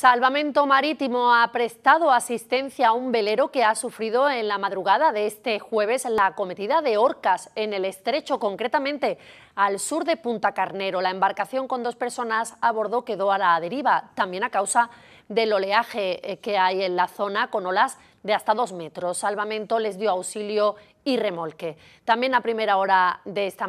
Salvamento Marítimo ha prestado asistencia a un velero que ha sufrido en la madrugada de este jueves la cometida de orcas en el estrecho, concretamente al sur de Punta Carnero. La embarcación con dos personas a bordo quedó a la deriva, también a causa del oleaje eh, que hay en la zona con olas de hasta dos metros. Salvamento les dio auxilio y remolque. También a primera hora de esta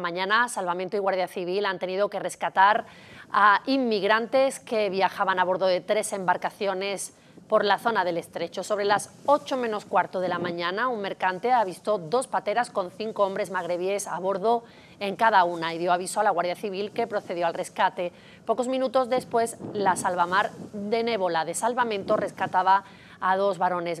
mañana, Salvamento y Guardia Civil han tenido que rescatar a inmigrantes que viajaban a bordo de tres embarcaciones por la zona del estrecho. Sobre las 8 menos cuarto de la mañana, un mercante ha visto dos pateras con cinco hombres magrebíes a bordo en cada una y dio aviso a la Guardia Civil que procedió al rescate. Pocos minutos después, la salvamar de Nébola de Salvamento rescataba a dos varones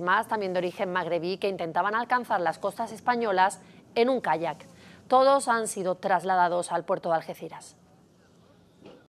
más, también de origen magrebí, que intentaban alcanzar las costas españolas en un kayak. Todos han sido trasladados al puerto de Algeciras.